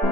Good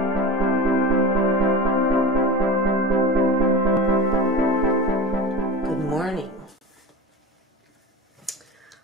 morning.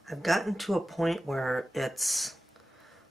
I've gotten to a point where it's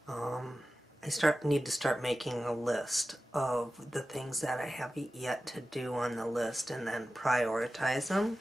um, I start need to start making a list of the things that I have yet to do on the list and then prioritize them.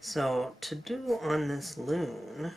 So to do on this loon,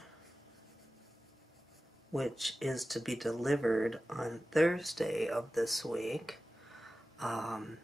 which is to be delivered on Thursday of this week, um,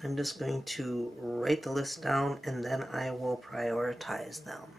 I'm just going to write the list down and then I will prioritize them.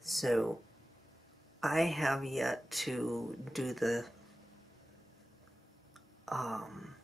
So I have yet to do the um,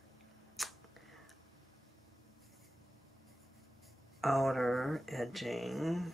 outer edging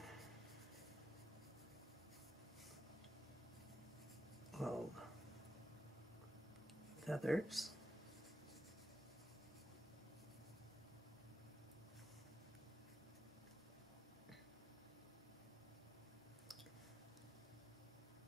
feathers.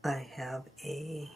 I have a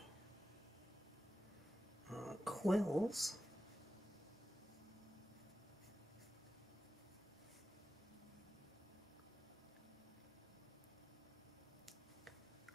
uh, quills.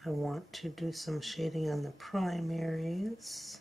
I want to do some shading on the primaries.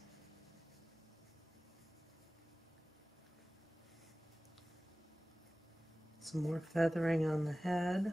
Some more feathering on the head.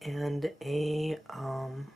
and a um,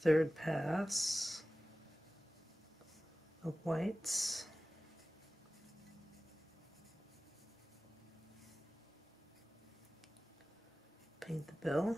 third pass of whites. Paint the bill.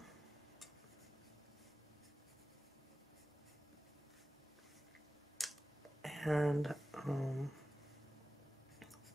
And um,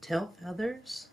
tail feathers.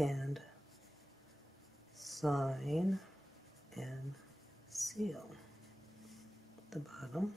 and sign and seal the bottom.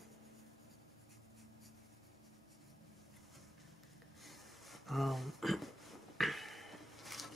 Um,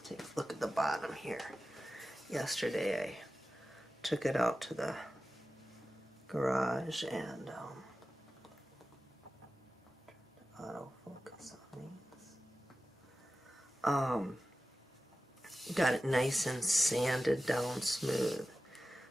take a look at the bottom here. Yesterday I took it out to the garage and um. Um, got it nice and sanded down smooth.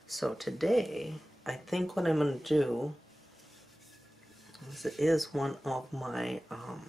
So today, I think what I'm going to do is it is one of my um,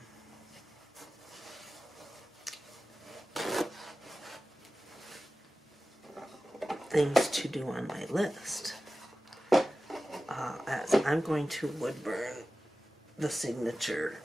things to do on my list. Uh, as I'm going to Woodburn the signature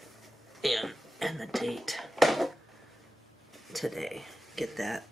and the date today. Get that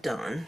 done.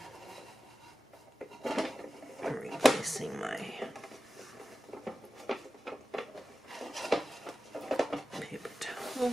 I'm replacing my paper towel.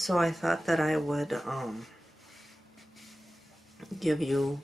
So I thought that I would um, give you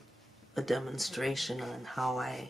a demonstration on how I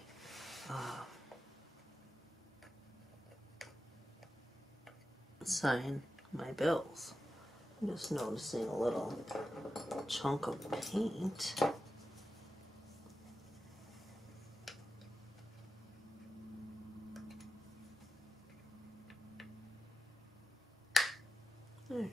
uh, sign my bills. I'm just noticing a little chunk of paint. There.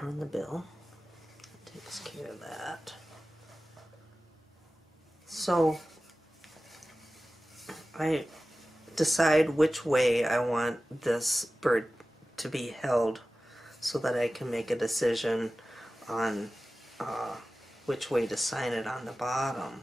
On the bill. takes care of that. So I decide which way I want this bird to be held so that I can make a decision on uh, which way to sign it on the bottom.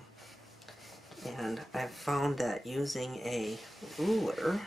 And I've found that using a ruler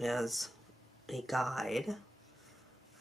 as a guide,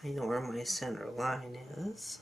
I know where my center line is.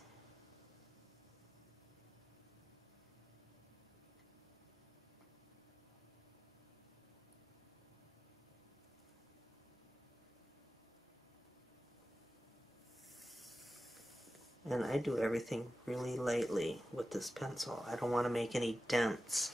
And I do everything really lightly with this pencil. I don't want to make any dents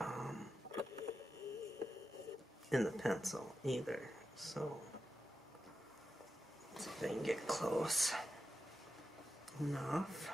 um, in the pencil either. So, let's see if I can get close enough.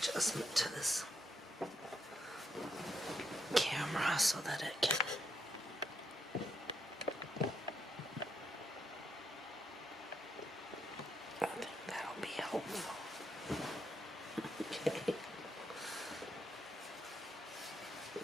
Adjustment to this camera so that it can I think that'll be helpful. Okay.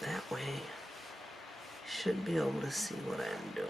That way you should be able to see what I'm doing.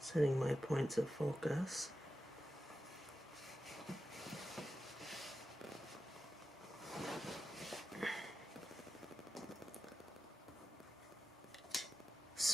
Setting my points of focus.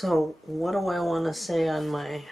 So, what do I want to say on my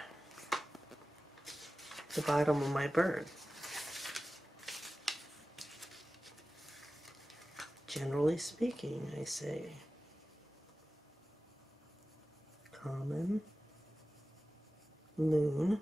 the bottom of my bird? Generally speaking, I say common loon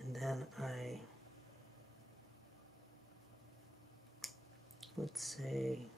and then I let's say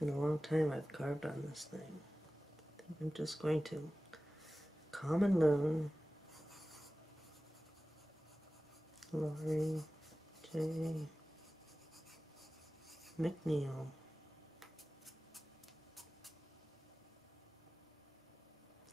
Been a long time I've carved on this thing. I'm just going to common loon Laurie J. McNeil.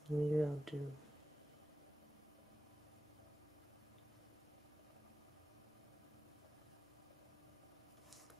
Maybe I'll do.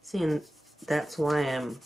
See, and that's why I'm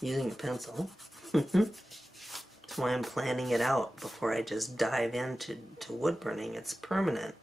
using a pencil. that's why I'm planning it out before I just dive into to wood burning. It's permanent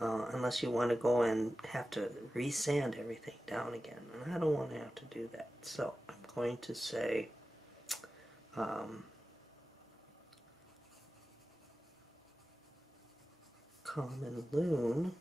uh, unless you want to go and have to resand everything down again. And I don't want to have to do that. So I'm going to say um, common loon.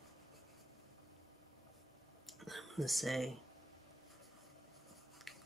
I'm going to say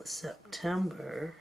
September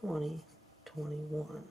2021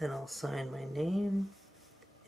and I'll sign my name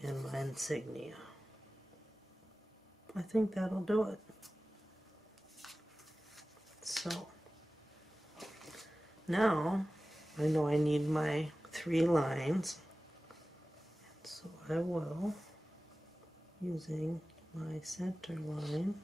and my insignia. I think that'll do it. So now I know I need my three lines. So I will, using my center line,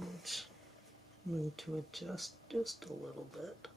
I need to adjust just a little bit.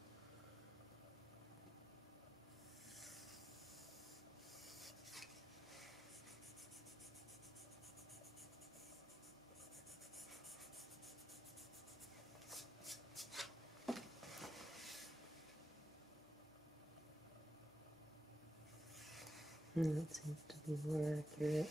And that seems to be more accurate.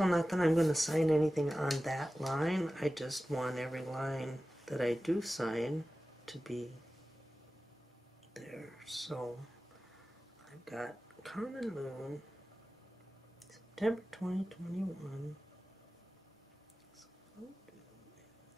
So not that I'm going to sign anything on that line, I just want every line that I do sign to be there. So I've got Common Loon, September 2021. So I'll do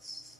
is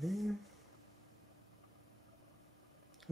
line there.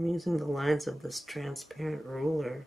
I'm using the lines of this transparent ruler.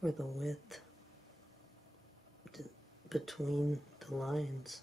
For the width between the lines.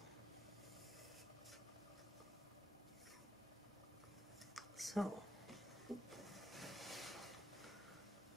So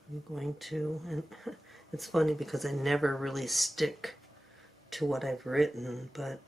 I'm going to, and it's funny because I never really stick to what I've written, but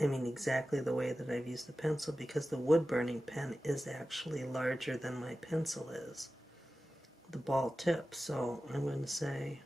I mean exactly the way that I've used the pencil because the wood burning pen is actually larger than my pencil is, the ball tip. So I'm going to say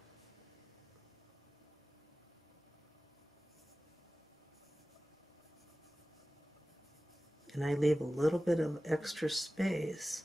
and I leave a little bit of extra space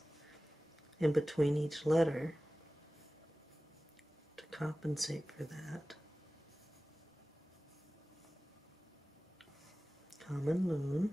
in between each letter to compensate for that. Common loon.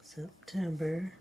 September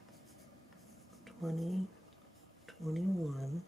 2021.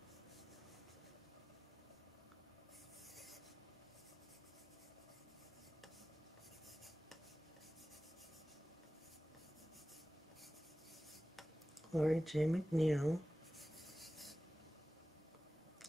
Laurie J. McNeil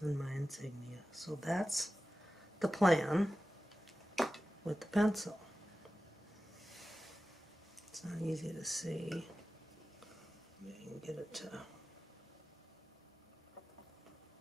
and my insignia. So that's the plan with the pencil. It's not easy to see. Maybe I can get it to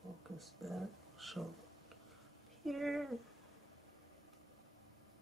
focus back. Show here.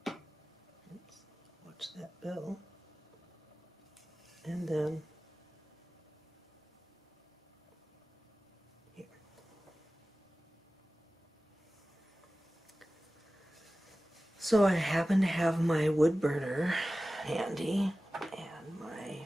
Oops. Watch that bill. And then So I happen to have my wood burner handy and my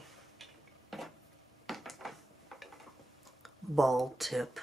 ball tip.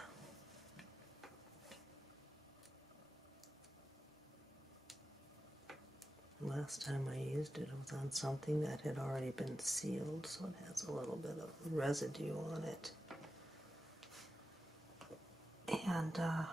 Last time I used it, it was on something that had already been sealed, so it has a little bit of residue on it. And uh,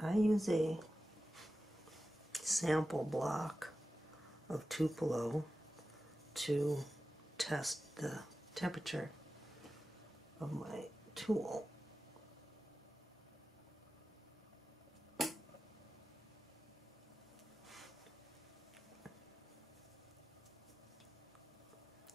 I use a sample block of Tupelo to test the temperature of my tool. Give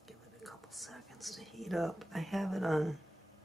it a couple seconds to heat up. I have it on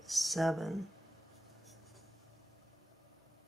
7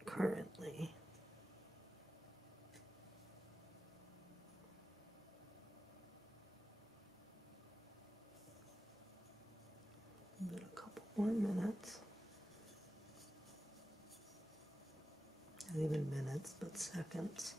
currently. Give it more minutes. Not even minutes, but seconds.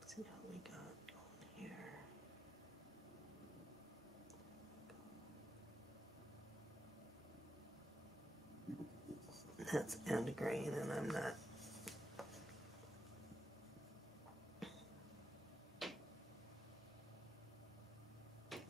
Let's see how we got here. That's end grain, and I'm not.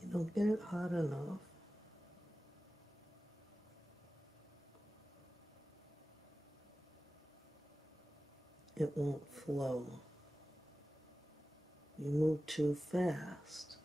You don't get it hot enough. It won't flow. You move too fast,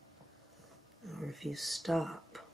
or if you stop,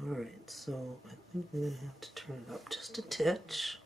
Alright, so I think I'm going to have to turn it up just a titch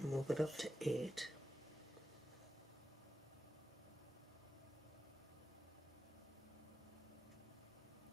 and move it up to 8.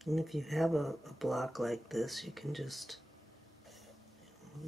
And if you have a, a block like this, you can just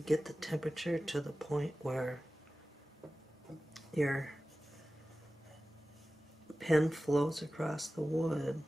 get the temperature to the point where your pen flows across the wood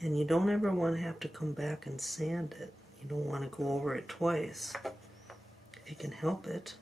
And you don't ever want to have to come back and sand it. You don't want to go over it twice. If you can help it.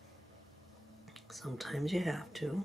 Sometimes you have to.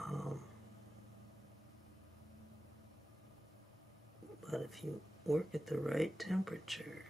Um, but if you work at the right temperature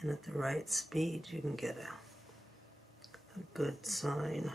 and at the right speed, you can get a, a good sign.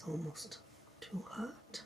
It's almost too hot.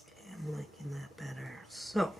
Okay, I'm liking that better. So,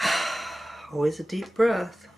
always a deep breath.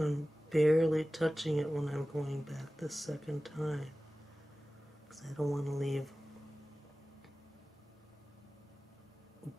I'm barely touching it when I'm going back the second time because I don't want to leave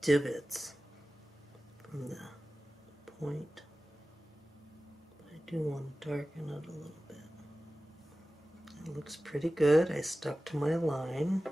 divots from the point. But I do want to darken it a little bit. It looks pretty good. I stuck to my line.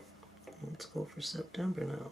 Let's go for September now.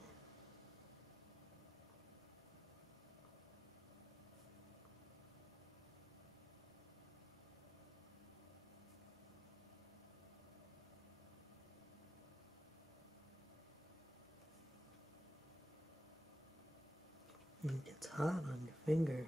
It gets hot on your finger.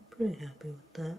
I'm pretty happy with that.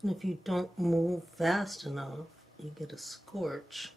And if you don't move fast enough, you get a scorch.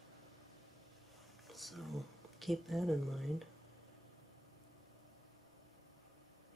So keep that in mind.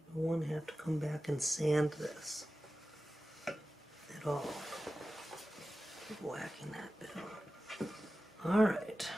You don't want to have to come back and sand this at all. Whacking that bit. All right.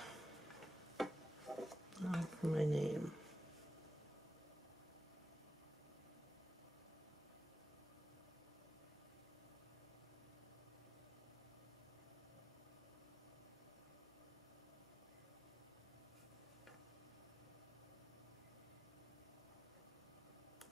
Now for my name.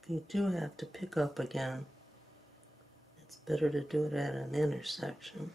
You do have to pick up again it's better to do it at an intersection.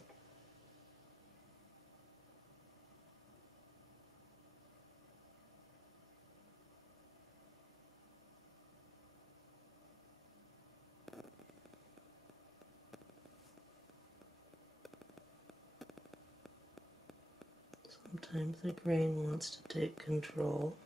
Sometimes the grain wants to take control.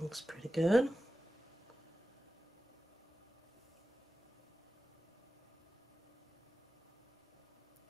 Looks pretty good.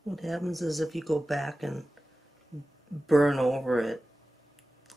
What happens is if you go back and burn over it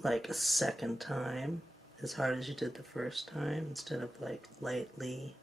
like a second time, as hard as you did the first time, instead of like lightly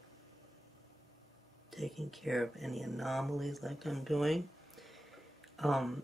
taking care of any anomalies like I'm doing, um,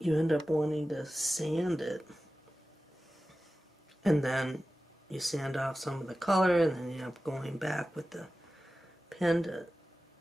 you end up wanting to sand it. And then you sand off some of the color, and then you end up going back with the pen to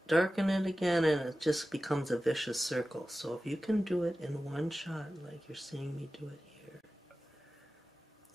darken it again, and it just becomes a vicious circle. So if you can do it in one shot, like you're seeing me do it here,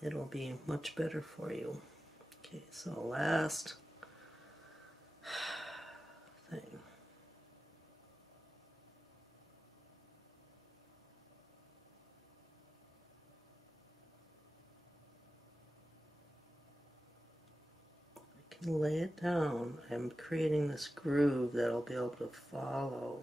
it'll be much better for you. Okay, so last thing. I can lay it down. I'm creating this groove that I'll be able to follow.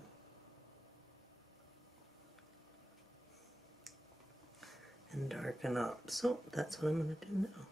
And darken up. So that's what I'm going to do now.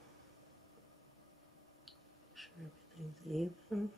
Make sure everything's even.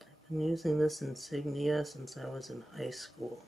I've been using this insignia since I was in high school.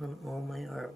On all my artwork.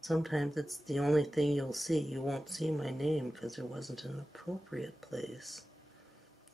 Sometimes it's the only thing you'll see. You won't see my name because there wasn't an appropriate place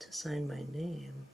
to sign my name.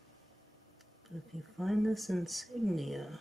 But if you find this insignia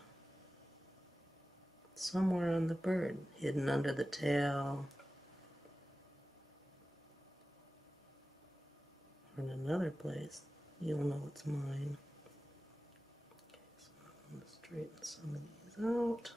somewhere on the bird, hidden under the tail, or in another place, you'll know it's mine straighten some of these out.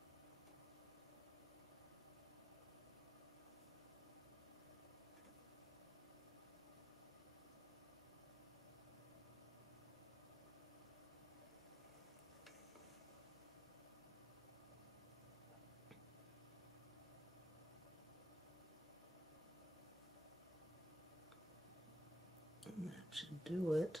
Should do it.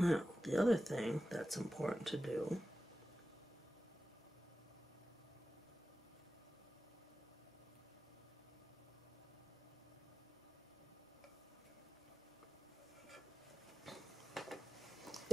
Now, the other thing that's important to do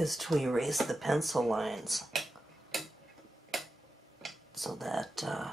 is to erase the pencil lines so that uh,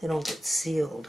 they don't get sealed.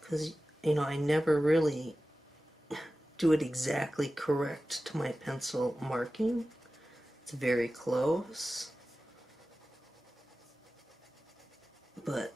Because, you know, I never really do it exactly correct to my pencil marking. It's very close. But,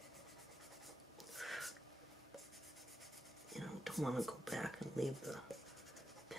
you know, don't want to go back and leave the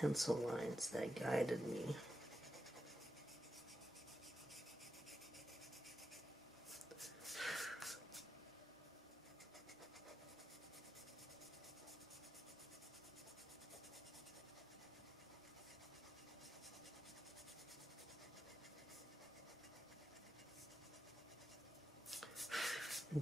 pencil lines that guided me.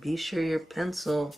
be sure your pencil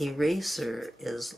eraser is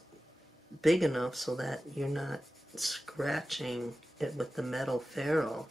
big enough so that you're not scratching it with the metal ferrule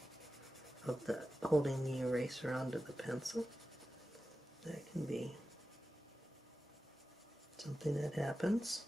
of the holding the eraser onto the pencil. That can be something that happens.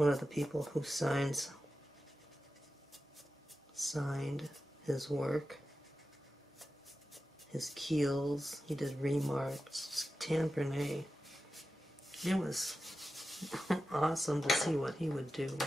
One of the people who signs signed his work. His keels, he did remarks, Tanpernay. It was awesome to see what he would do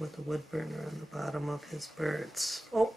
with the wood burner on the bottom of his birds. Oh,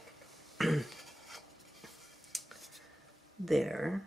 there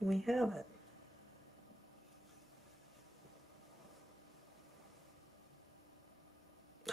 we have it.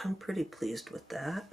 I'm pretty pleased with that.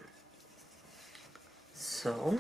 So,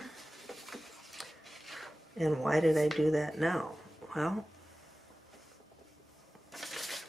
and why did I do that now? Well,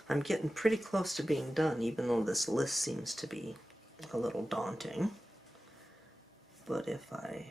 I'm getting pretty close to being done, even though this list seems to be a little daunting. But if I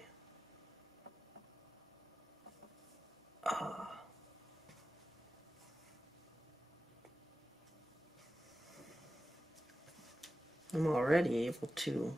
I'm already able to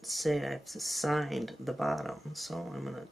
say I've assigned the bottom, so I'm going to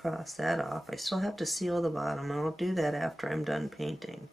cross that off. I still have to seal the bottom, and I'll do that after I'm done painting.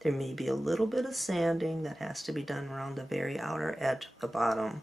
There may be a little bit of sanding that has to be done around the very outer edge of the bottom,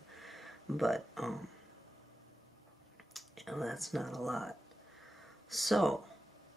but um, you know, that's not a lot. So,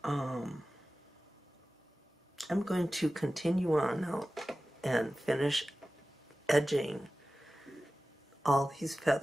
um, I'm going to continue on now and finish edging all these fe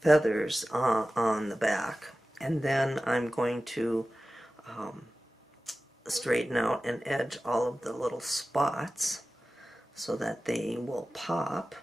feathers uh, on the back. And then I'm going to um, straighten out and edge all of the little spots so that they will pop.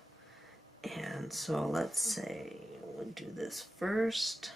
And so let's say we'll do this first.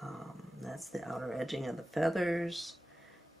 Um, that's the outer edging of the feathers.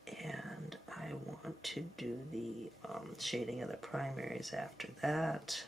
And I want to do the um, shading of the primaries after that.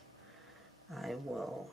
I will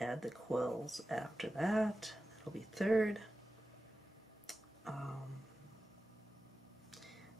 add the quills after that. That'll be third. Um,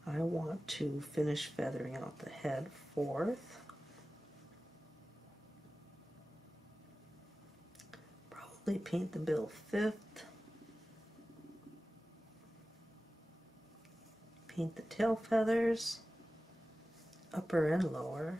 I want to finish feathering out the head fourth. Probably paint the bill fifth. Paint the tail feathers, upper and lower.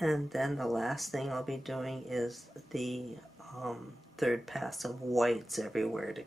And then the last thing I'll be doing is the um, third pass of whites everywhere to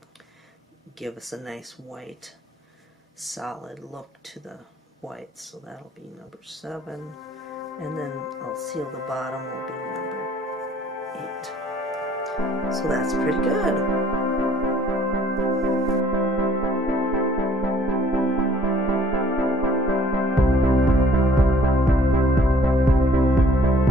give us a nice white solid look to the whites. So that'll be number seven. And then I'll seal the bottom will be number eight. So that's pretty good.